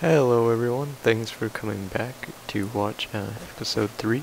Hello everyone, thanks for coming back to watch uh, episode 3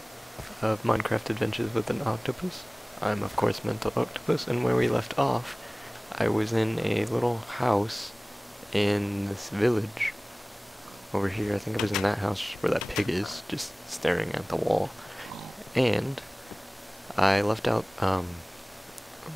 of Minecraft Adventures with an Octopus. I'm of course Mental Octopus, and where we left off, I was in a little house in this village over here. I think I was in that house where that pig is, just staring at the wall. And I left out um,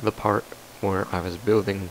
the part where I was building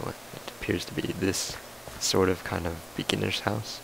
what appears to be this sort of kind of beginner's house,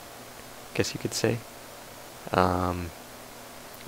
I guess you could say. Um,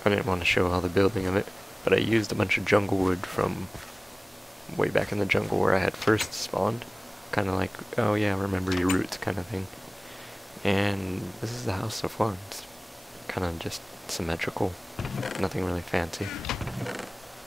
I didn't want to show all the building of it, but I used a bunch of jungle wood from way back in the jungle where I had first spawned. Kind of like, oh yeah, remember your roots kind of thing. And this is the house so far. It's kind of just symmetrical, nothing really fancy.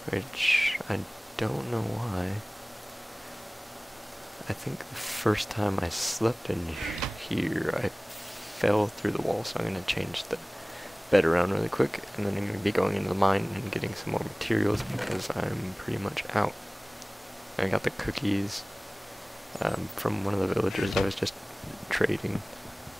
Which I don't know why. I think the first time I slept in here, I fell through the wall, so I'm going to change the bed around really quick, and then I'm going to be going into the mine and getting some more materials because I'm pretty much out. I got the cookies um, from one of the villagers. I was just trading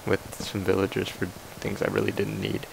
with some villagers for things I really didn't need,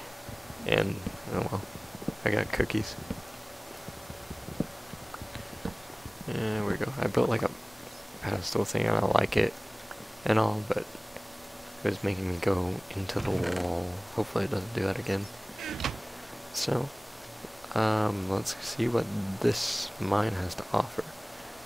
and oh well, I got cookies. There we go. I built like a pedestal thing and I like it and all, but it was making me go into the wall. Hopefully it doesn't do that again. So, um, let's see what this mine has to offer.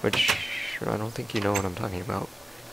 Which, I don't think you know what I'm talking about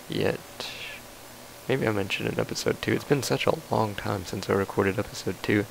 yet. Maybe I mentioned in episode 2. It's been such a long time since I recorded episode 2.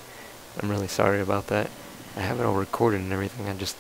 I'm really sorry about that. I have it all recorded and everything, I just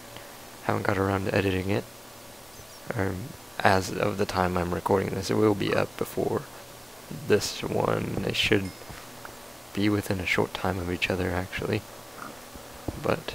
haven't got around to editing it. Um, as of the time I'm recording this, it will be up before this one. They should be within a short time of each other, actually. But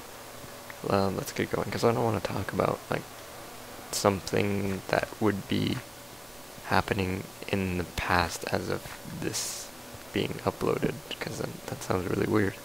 uh, let's get going, because I don't want to talk about like something that would be happening in the past as of this being uploaded, because that, that sounds really weird.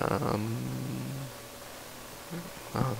Um,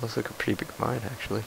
looks like a pretty big mine, actually.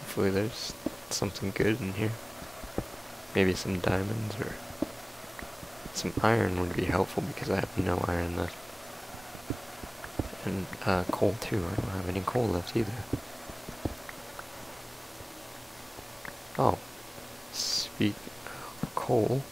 Hopefully there's something good in here. Maybe some diamonds or some iron would be helpful because I have no iron left. And uh, coal too, I don't have any coal left either. Oh, speak coal,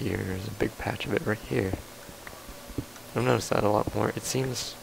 here's a big patch of it right here. I've noticed that a lot more. It seems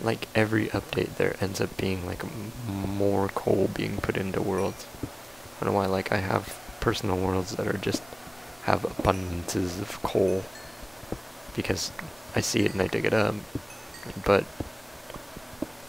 like every update there ends up being like more coal being put into worlds. I don't know why, like I have personal worlds that are just have abundances of coal because I see it and I dig it up. But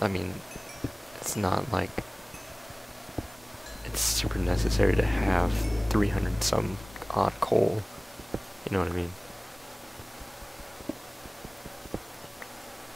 I mean, it's not like it's super necessary to have 300 some odd coal. You know what I mean?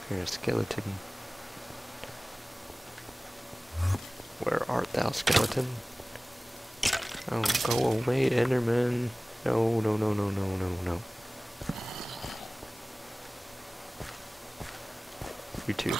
Here's a skeleton. Where art thou, skeleton? Oh, go away, Enderman. No, no, no, no, no, no, no. You too.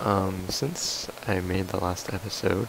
Um, since I made the last episode,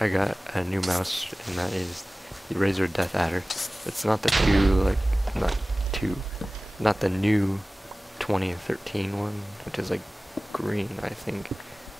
I got a new mouse, and that is the Razer Death Adder. It's not the two, like, not two, not the new 2013 one, which is like green, I think.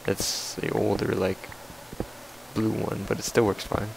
That's the older, like, blue one, but it still works fine.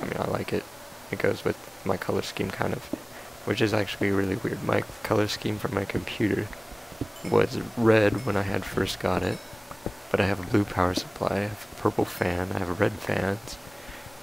I mean, I like it. It goes with my color scheme, kind of, which is actually really weird. My color scheme for my computer was red when I had first got it, but I have a blue power supply, I have a purple fan, I have a red fans,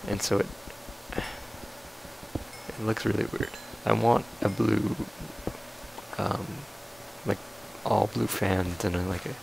and so it, it looks really weird. I want a blue, um, like all blue fans and like a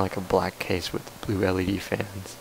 like a black case with blue LED fans.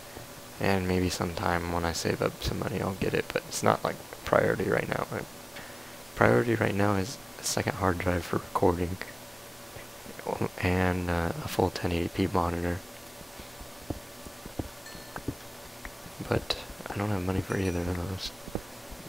And maybe sometime when I save up some money I'll get it, but it's not like priority right now. My priority right now is a second hard drive for recording and uh, a full 1080p monitor. But I don't have money for either of those.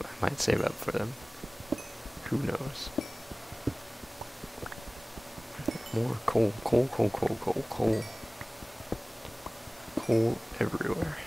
I might save up for them. Who knows? More coal, coal, coal, coal, coal, coal. coal everywhere.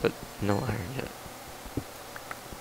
But no iron yet.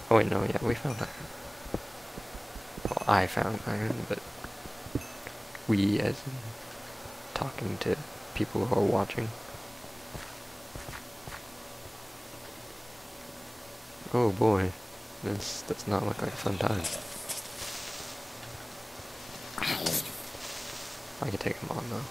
Oh wait, no, yeah, we found iron. Well, I found iron, but we as in talking to people who are watching. Oh boy, this does not look like a fun time. I can take him on though.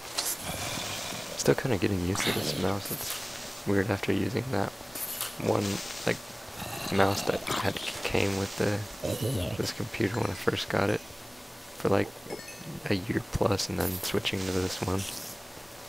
Still kind of getting used to this mouse. It's weird after using that one like mouse that had came with the this computer when I first got it for like a year plus, and then switching to this one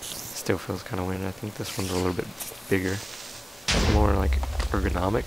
still feels kind of weird. I think this one's a little bit bigger, it's more like ergonomic,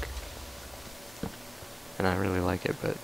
and I really like it, but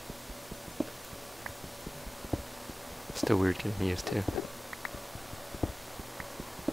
still weird getting used to.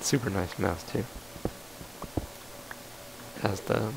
Super nice mouse too. Has the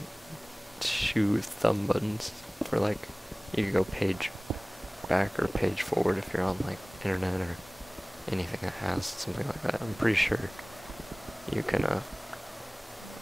two thumb buttons for like you can go page back or page forward if you're on like internet or anything that has something like that. I'm pretty sure you can uh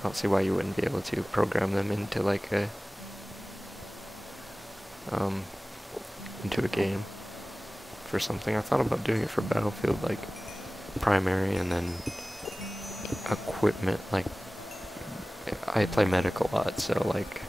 I don't see why you wouldn't be able to program them into like a um into a game for something. I thought about doing it for Battlefield like primary and then equipment like I play medic a lot so like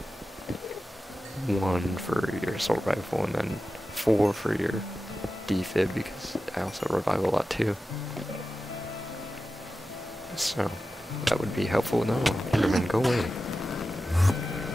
one for your assault rifle and then four for your defib because I also revive a lot too. So that would be helpful. No, Enderman, go away.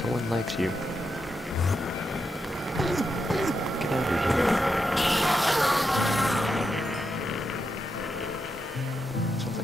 No one likes you.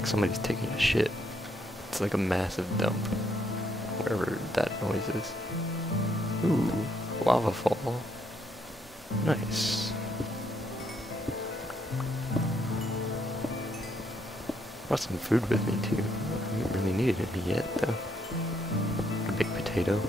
Like somebody's taking a shit. It's like a massive dump. Wherever that noise is. Ooh, lava fall. Nice. Brought some food with me too. I haven't really needed any yet though. A baked potato.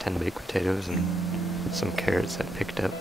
Ten baked potatoes and some carrots I picked up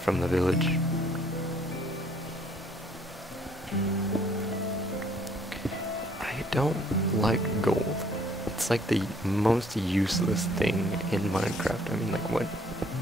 from the village. Don't like gold it's like the most useless thing in Minecraft. I mean, like, what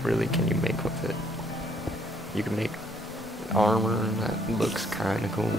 really can you make with it? You can make armor that looks kind of cool,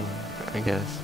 I guess.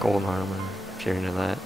Gold armor, if you're into that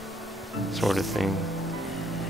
sort of thing.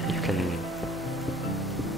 You can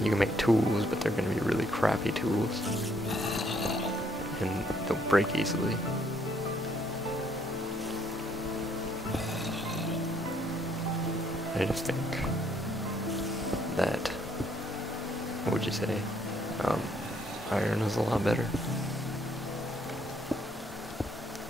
you can make tools, but they're gonna be really crappy tools, and they'll break easily. I just think that, what would you say, um, iron is a lot better.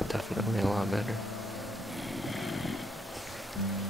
Definitely a lot better.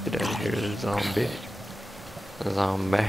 Get out of here, zombie. Zombie.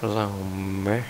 Zombie.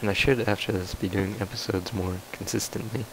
And I should, after this, be doing episodes more consistently.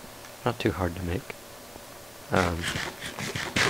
Not too hard to make. Um,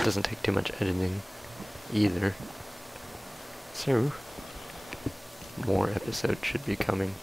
doesn't take too much editing either. So, more episodes should be coming.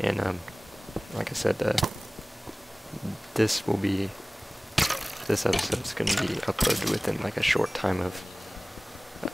And, um, like I said, uh, this will be, this episode is going to be uploaded within like a short time of uh,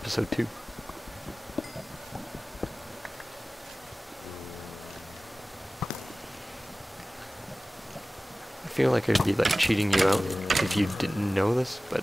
episode 2. Feel like I'd be like cheating you out if you didn't know this, but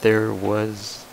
there was,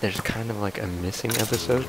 there's kind of like a missing episode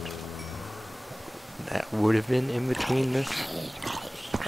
that would have been in between this,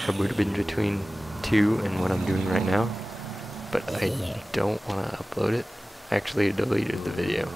or would have been between two and what I'm doing right now, but I don't want to upload it. I actually deleted the video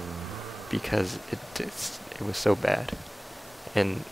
because it it was so bad, and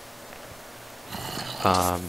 um,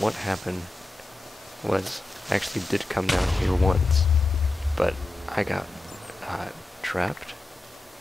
what happened was actually did come down here once, but I got uh, trapped,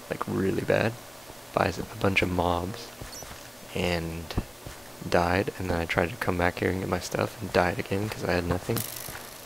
like really bad, by a bunch of mobs, and died, and then I tried to come back here and get my stuff, and died again because I had nothing.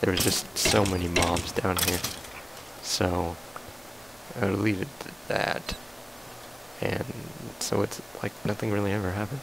There was just so many mobs down here, so I deleted that, and so it's like nothing really ever happened.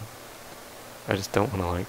I just don't want to like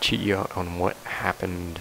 cheat you out on what happened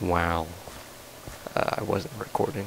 Wow. Uh, I wasn't recording.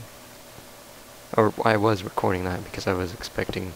Or I was recording that because I was expecting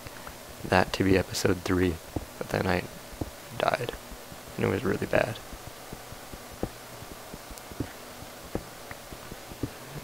that to be episode 3, but then I died. And it was really bad.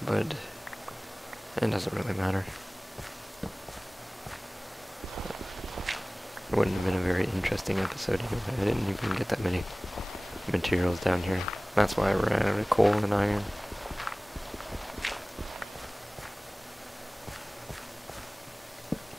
But it doesn't really matter. It wouldn't have been a very interesting episode anyway. I didn't even get that many materials down here. That's why I ran out of coal and iron.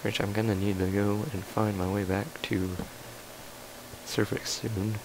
Which I'm gonna need to go and find my way back to surface soon.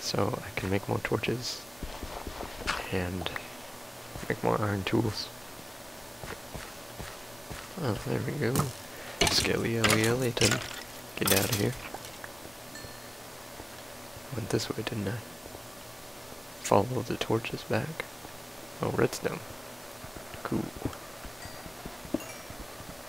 So I can make more torches and make more iron tools. Oh, there we go. Skelly Elliot, get out of here. Went this way, didn't I? Follow the torches back. Oh, redstone. Cool.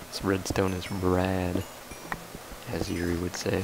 This redstone is rad, as Yuri would say.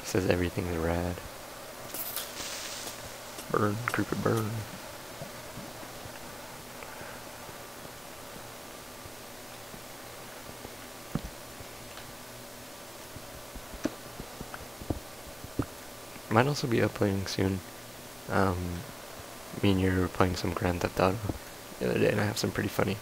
He says everything's rad. Burn, creeper, burn. Might also be uploading soon. Um, me and you were playing some Grand Theft Auto the other day, and I have some pretty funny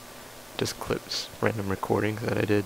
just clips, random recordings that I did.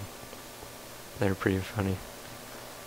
They were pretty funny.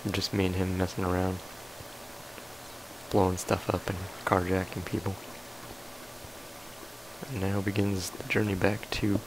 Just me and him messing around, blowing stuff up and carjacking people. And now begins the journey back to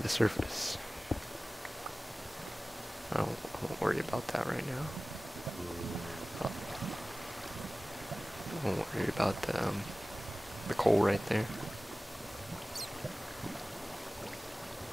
the surface. I don't, I won't worry about that right now. Don't worry about the, um, the coal right there.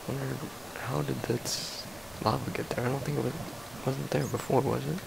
wonder how did this lava get there? I don't think it was wasn't there before, was it?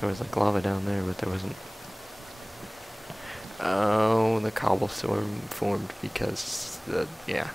There was like lava down there, but there wasn't. Oh, the cobblestone formed because the yeah.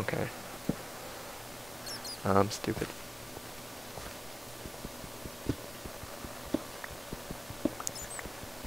Okay. I'm stupid.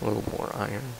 A little more iron.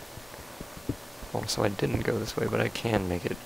Also, I didn't go this way, but I can make it.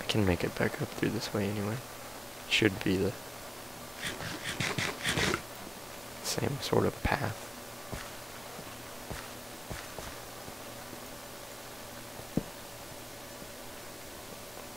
I can make it back up through this way anyway. Should be the same sort of path.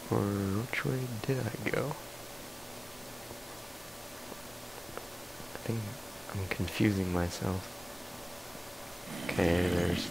Or which way did I go? I think I'm confusing myself. Okay, there's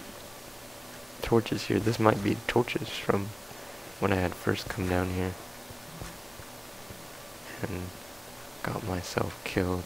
torches here. This might be torches from when I had first come down here and got myself killed.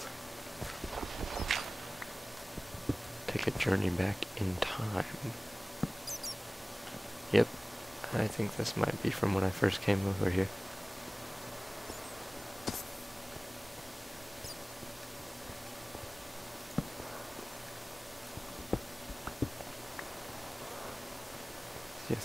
Take a journey back in time. Yep, I think this might be from when I first came over here.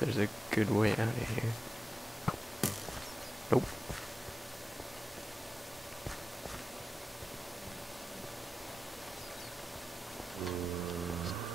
There's a good way out of here. Nope.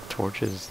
Torches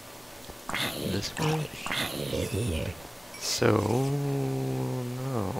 this way. So, no.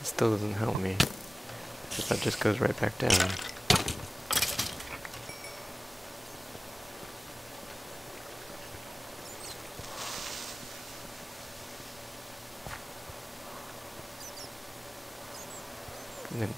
It still doesn't help me. That just goes right back down.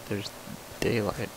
There's daylight.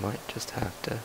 Might just have to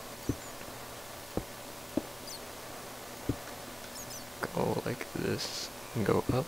go like this and go up.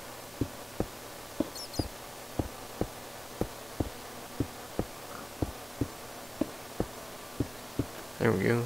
There we go.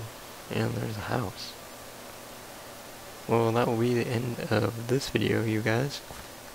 And there's a house. Well, that will be the end of this video, you guys.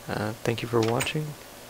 Uh, thank you for watching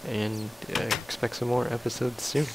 and uh, expect some more episodes soon.